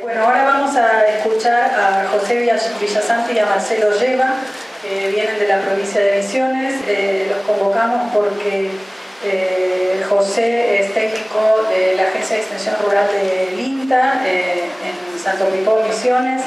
Bueno, ahora vamos a escuchar a José Villasanti y a Marcelo Lleva, que vienen de la provincia de Misiones. Eh, los convocamos porque eh, José es técnico de la Agencia de Extensión Rural de INTA eh, en Santo Pipó, Misiones,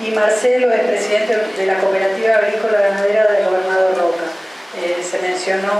y Marcelo es presidente de la Cooperativa Agrícola Ganadera del Gobernador Roca. se mencionó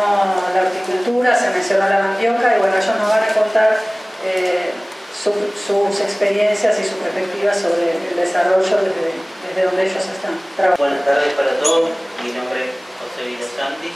la horticultura, se mencionó la mandioca, y bueno, ellos nos van a contar sus experiencias y sus perspectivas sobre el desarrollo desde, desde donde ellos están trabajando. Buenas tardes para todos, mi nombre es José Villasanti,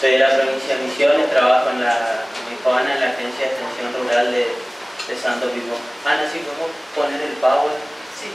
soy de la provincia de Misiones, trabajo en la en la Agencia de Extensión Rural de, de Santo Pipo. Ana, ¿sí podemos poner el power? Sí,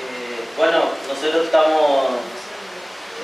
eh, bueno, nosotros estamos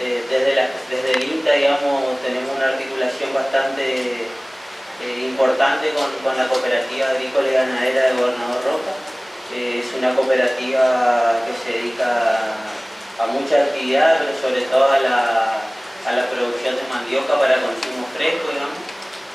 eh, desde, la, desde el INTA, digamos, tenemos una articulación bastante eh, importante con, la Cooperativa Agrícola y Ganadera de Gobernador Roca. Eh, es una cooperativa que se dedica a mucha actividad, pero sobre todo a la, producción de mandioca para consumo fresco.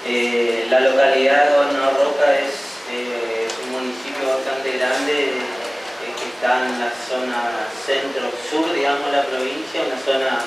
Eh, la localidad de Gobernador Roca es, un municipio bastante grande que está en la zona centro-sur, digamos, la provincia, una zona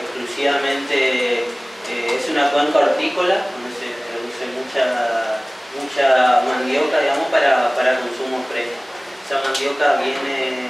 exclusivamente eh, es una cuenca hortícola donde se produce mucha, mucha mandioca digamos, para, consumo fresco. Esa mandioca viene,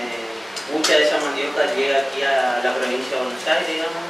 mucha de esa mandioca llega aquí a la provincia de Buenos Aires, digamos,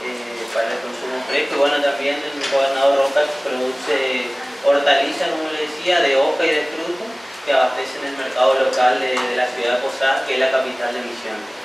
eh, para el consumo fresco. Bueno, también el gobernador Roca produce hortalizas, como le decía, de hoja y de fruto que abastecen el mercado local de, la ciudad de Posadas, que es la capital de Misiones.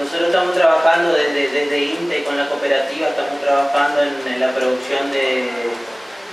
Nosotros estamos trabajando desde, desde INTE con la cooperativa, estamos trabajando en, la producción de, eh,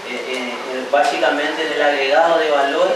eh, básicamente en el agregado de valor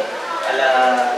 a, la,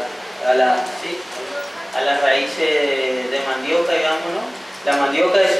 a, las raíces de mandioca, digamos. La mandioca es,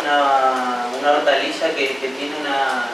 una, hortaliza que, tiene una,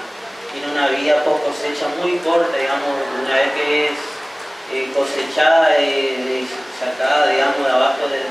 tiene una vida post cosecha muy corta, digamos, una vez que es eh, cosechada y sacada, digamos, de abajo del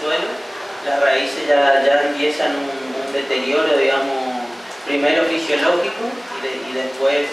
suelo las raíces ya, ya empiezan un, deterioro, digamos, primero fisiológico y, después,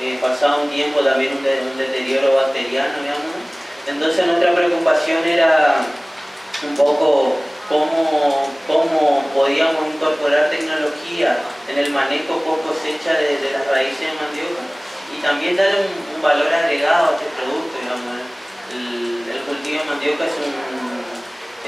eh, pasado un tiempo, también un, deterioro bacteriano, digamos. Entonces nuestra preocupación era un poco cómo, cómo podíamos incorporar tecnología en el manejo por cosecha de, las raíces de mandioca y también darle un, valor agregado a este producto, digamos. El cultivo de mandioca es un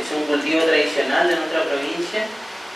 es un cultivo tradicional de nuestra provincia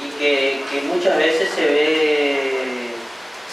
y que, muchas veces se ve,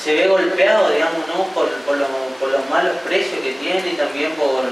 se ve golpeado, digamos, por, los, malos precios que tiene y también por,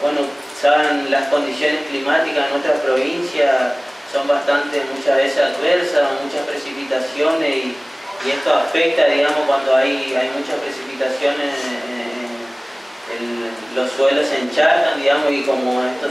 bueno, saben, las condiciones climáticas en nuestra provincia son bastante, muchas veces adversas, muchas precipitaciones y, esto afecta, digamos, cuando hay, hay muchas precipitaciones, los suelos se encharcan, digamos, y como estos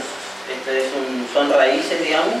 este son raíces, digamos,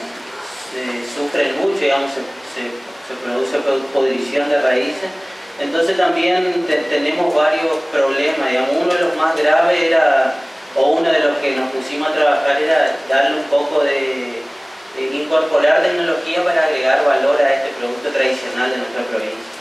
sufren mucho, digamos, se, produce podrición de raíces. Entonces también tenemos varios problemas, digamos, uno de los más graves era, o uno de los que nos pusimos a trabajar era darle un poco de, incorporar tecnología para agregar valor a este producto tradicional de nuestra provincia.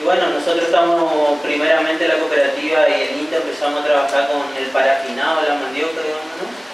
Y bueno, nosotros estamos primeramente la cooperativa y el INTA empezamos a trabajar con el parafinado, la mandioca, digamos, ¿no?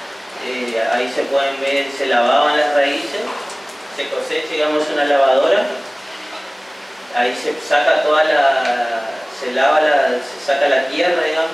Eh, ahí se pueden ver, se lavaban las raíces, se cosecha, digamos, una lavadora, ahí se saca toda la, se lava la, se saca la tierra, digamos,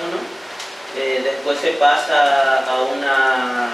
eh, después se pasa a una,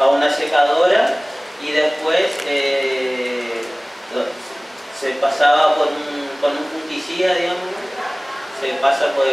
a una secadora y después eh, se pasaba por un, con un digamos, se pasa por,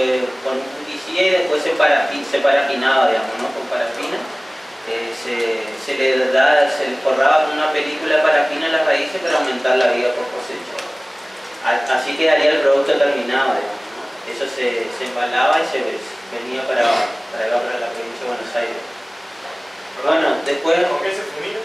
con un punticida y después se, se parafinaba, digamos, ¿no? con parafina se, le da, se le forraba con una película parafina a las raíces para aumentar la vida por cosecha. Así quedaría el producto terminado. Eso se, embalaba y se venía para, para, la provincia de Buenos Aires. Bueno, después... ¿Con qué se fumina?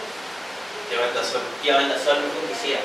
Lleva sol fungicida.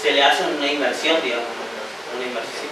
Se le hace una inversión, digamos, una inversión.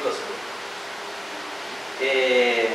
Eh,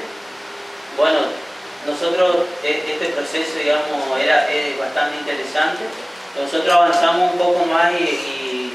bueno, nosotros, e, este proceso, digamos, era bastante interesante. Nosotros avanzamos un poco más y,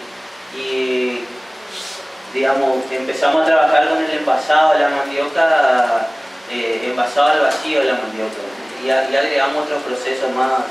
digamos, empezamos a trabajar con el envasado, la mandioca eh, envasado al vacío de la mandioca. Y, agregamos otros procesos más,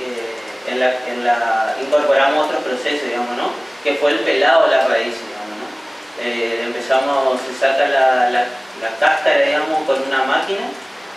eh, en, la, incorporamos otros procesos, digamos, ¿no? Que fue el pelado de la raíz, digamos, ¿no? Eh, empezamos, se saca la, la, la, cáscara, digamos, con una máquina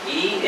y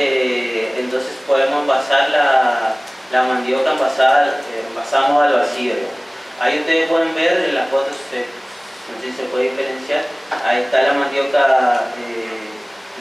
entonces podemos envasar la, la mandioca envasada, envasamos al vacío, Ahí ustedes pueden ver en las fotos, no sé si se puede diferenciar, ahí está la mandioca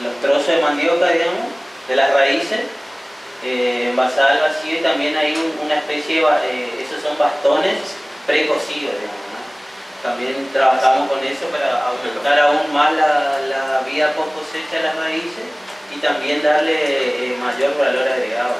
los trozos de mandioca, digamos, de las raíces, eh, envasada al vacío y también hay una especie de, eh, esos son bastones precocidos, digamos. También trabajamos con eso para aumentar aún más la, la vida post cosecha de las raíces y también darle eh, mayor valor agregado.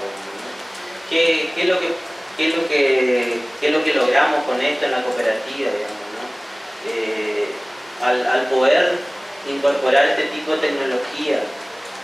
¿Qué, es lo que, qué, es lo que, qué es lo que logramos con esto en la cooperativa? Digamos, ¿no? Eh, al, poder incorporar este tipo de tecnología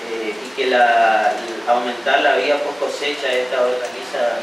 eh, y que la, aumentar la vida post cosecha de esta hortaliza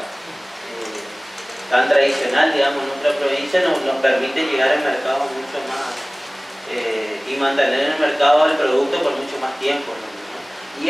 tan tradicional, digamos, en nuestra provincia nos, permite llegar al mercado mucho más y mantener en el mercado el producto por mucho más tiempo. Y,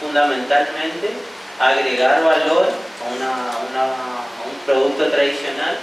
fundamentalmente agregar valor a, un producto tradicional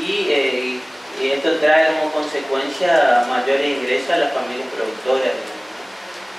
y y esto trae como consecuencia mayores ingresos a las familias productoras.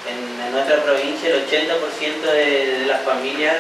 En, nuestra provincia el 80% de, las familias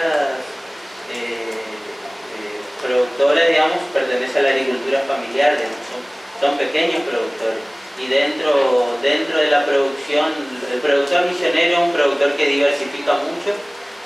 eh, eh, productoras, digamos, pertenece a la agricultura familiar, son, pequeños productores. Y dentro, dentro de la producción, el productor misionero es un productor que diversifica mucho,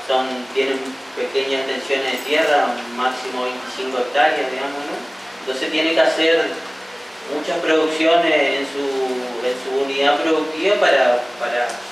son, tienen pequeñas extensiones de tierra, máximo 25 hectáreas, digamos, ¿no? Entonces tiene que hacer muchas producciones en su, unidad productiva para,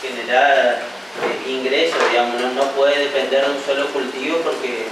generar eh, ingresos, digamos, no, puede depender de un solo cultivo porque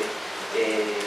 eh,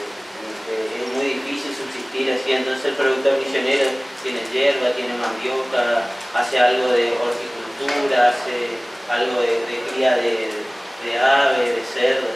subsistir así, entonces el productor misionero tiene hierba, tiene mandioca, hace algo de horticultura, hace algo de, cría de, aves, de cerdo,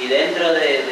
y dentro de,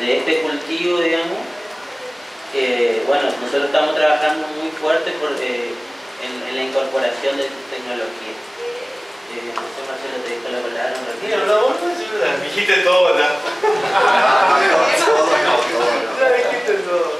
de este cultivo, digamos, bueno, nosotros estamos trabajando muy fuerte eh, en, la incorporación de tecnología. Eh,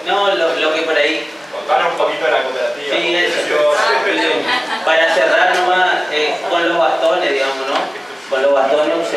no lo, lo que por ahí... Contanos un poquito de la cooperativa. Sí, eso. Para cerrar nomás, eh, con los bastones, digamos, ¿no? Con los bastones,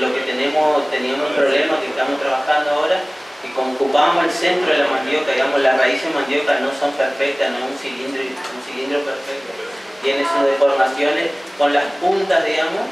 lo que tenemos, teníamos un problema que estamos trabajando ahora, y como ocupamos el centro de la mandioca, digamos, las raíces de mandioca no son perfectas, no es un cilindro, un cilindro perfecto, tiene sus deformaciones, con las puntas, digamos,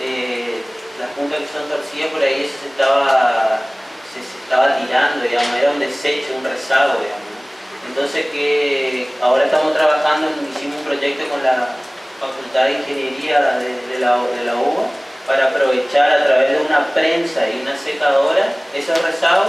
eh, las puntas que son torcidas por ahí eso se estaba, se, estaba tirando, digamos, era un desecho, un rezago, digamos. Entonces que ahora estamos trabajando, hicimos un proyecto con la Facultad de Ingeniería de, la, de la UBA para aprovechar a través de una prensa y una secadora esos rezagos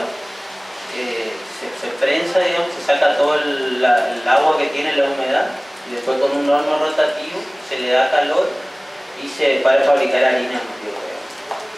se, prensa, digamos, se saca todo el, agua que tiene la humedad y después con un horno rotativo se le da calor y se para fabricar harina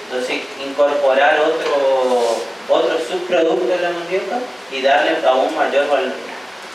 Entonces incorporar otro, otro subproducto de la mandioca y darle aún mayor valor,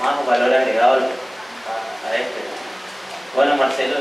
más valor agregado a, este. Bueno Marcelo.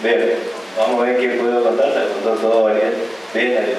Bien, vamos a ver qué puedo contar, te contó todo Ariel. Bien, Ariel.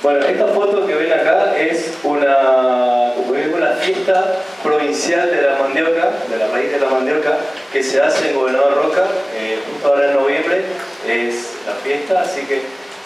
Bueno, esta foto que ven acá es una, una fiesta provincial de la mandioca, de la raíz de la mandioca, que se hace en Gobernador Roca, eh, justo ahora en noviembre es la fiesta, así que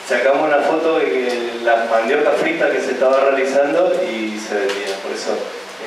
sacamos una foto de la mandioca frita que se estaba realizando y se vendía, por eso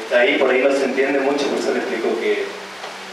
está ahí, por ahí no se entiende mucho, por eso le explico que...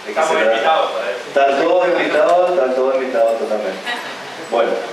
Estamos invitados eso. Están todos invitados, están todos invitados totalmente. Bueno.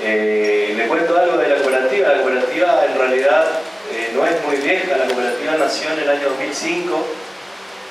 Eh, le cuento algo de la cooperativa. La cooperativa en realidad eh, no es muy vieja, la cooperativa nació en el año 2005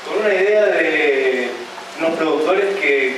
con una idea de unos productores que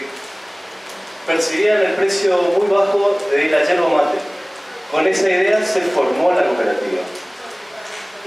percibían el precio muy bajo de la yerba mate. Con esa idea se formó la cooperativa.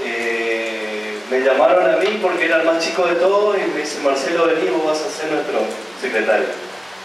Eh, me llamaron a mí porque era el más chico de todos y me dice, Marcelo, vení, vos vas a ser nuestro secretario.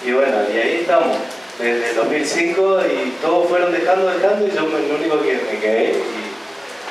Y bueno, y ahí estamos desde el 2005 y todos fueron dejando, dejando y yo el único que me quedé y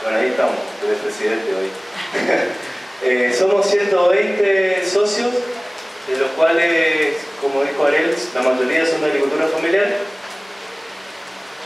bueno, ahí estamos, el presidente hoy. Eh, somos 120 socios de los cuales, como dijo Ariel, la mayoría son de agricultura familiar.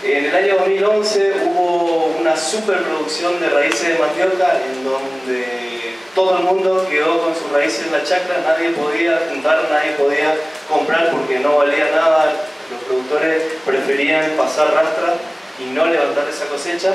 En el año 2011 hubo una superproducción de raíces de mandioca en donde todo el mundo quedó con sus raíces en la chacra, nadie podía juntar, nadie podía comprar porque no valía nada, los productores preferían pasar rastra y no levantar esa cosecha.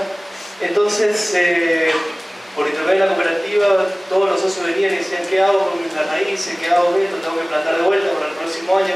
Entonces, eh, por intermedio de la cooperativa, todos los socios venían y decían, ¿qué hago con las raíces? ¿Qué hago con esto? Tengo que plantar de vuelta para el próximo año.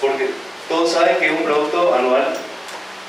Porque todos saben que es un producto anual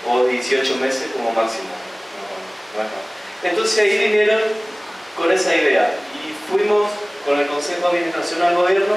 o 18 meses como máximo. Entonces ahí vinieron con esa idea y fuimos con el Consejo de Administración al gobierno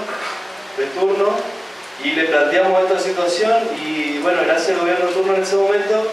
de turno y le planteamos esta situación y bueno, gracias al gobierno turno en ese momento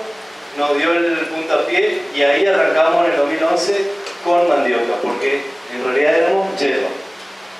nos dio el puntapié y ahí arrancamos en el 2011 con mandioca, porque en realidad éramos yerba.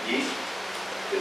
Y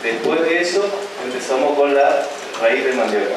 después de eso empezamos con la raíz de mandioca.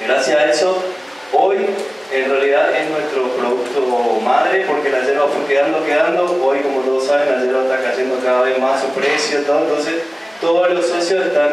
Gracias a eso, hoy en realidad es nuestro producto madre porque la yerba fue quedando, quedando. Hoy, como todos saben, la yerba está cayendo cada vez más su precio. Entonces, todos los socios están.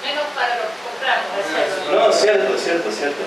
Menos para los compramos, No, cierto, cierto, cierto.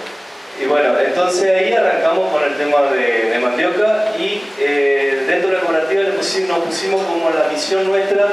Y bueno, entonces ahí arrancamos con el tema de, mandioca y eh, dentro de la cooperativa nos pusimos como la misión nuestra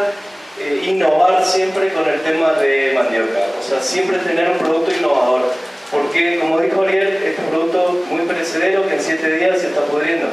eh, innovar siempre con el tema de mandioca, o sea, siempre tener un producto innovador, porque como dijo Ariel, este producto muy perecedero que en 7 días se está pudriendo.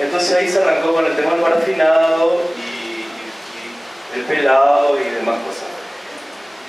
Entonces ahí se arrancó con el tema del parafinado y el pelado y demás cosas.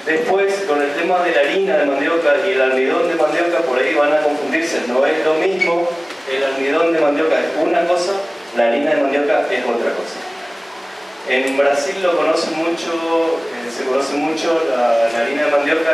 Después, con el tema de la harina de mandioca y el almidón de mandioca, por ahí van a confundirse. No es lo mismo, el almidón de mandioca es una cosa, la harina de mandioca es otra cosa. En Brasil lo conocen mucho, eh, se conoce mucho la, harina de mandioca.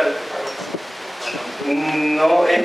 No es,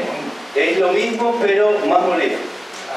es lo mismo, pero más molido.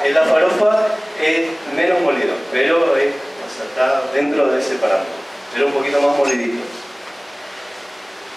En la farofa es menos molido, pero está dentro de ese parámetro, pero un poquito más molidito.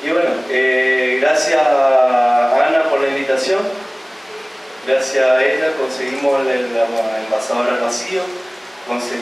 Y bueno, eh, gracias a Ana por la invitación. Gracias a ella conseguimos el, envasador al vacío.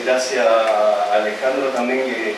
Gracias a Alejandro también que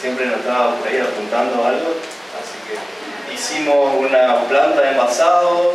siempre nos estaba por ahí apuntando algo. Así que hicimos una planta de envasado,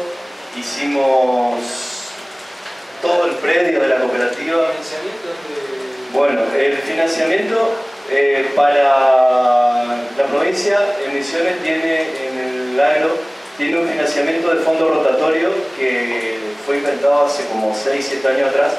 hicimos todo el predio de la cooperativa. Bueno, el financiamiento eh, para la provincia, en Misiones tiene en el agro tiene un financiamiento de fondo rotatorio que fue inventado hace como 6-7 años atrás.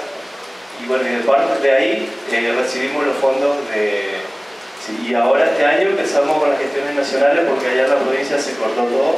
Y bueno, y de parte de ahí eh, recibimos los fondos de... y ahora este año empezamos con las gestiones nacionales porque allá en la provincia se cortó todo.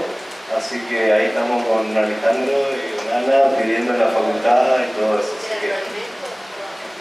Así que ahí estamos con Alejandro y con Ana pidiendo la facultad y todo eso.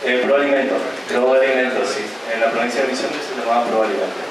Eh, proalimento, proalimento, sí. En la provincia de Misiones se llamaba proalimento.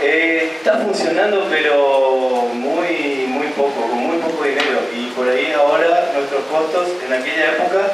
Eh, está funcionando, pero muy, muy poco, con muy poco dinero. Y por ahí ahora nuestros costos, en aquella época,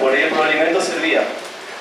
por ahí el proalimento servía.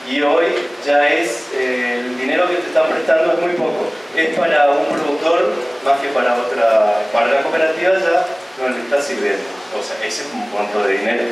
Y hoy ya es, eh, el dinero que te están prestando es muy poco. Es para un productor más que para otra, para la cooperativa ya no le está sirviendo. O sea, ese es un monto de dinero.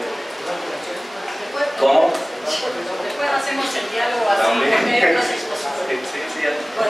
¿Cómo? Después hacemos el diálogo así,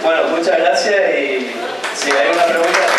Bueno, muchas gracias y si hay una pregunta...